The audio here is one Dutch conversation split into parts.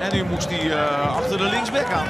En nu moest hij uh, achter de linksback aan.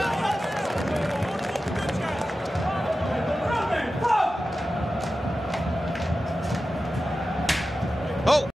Oh!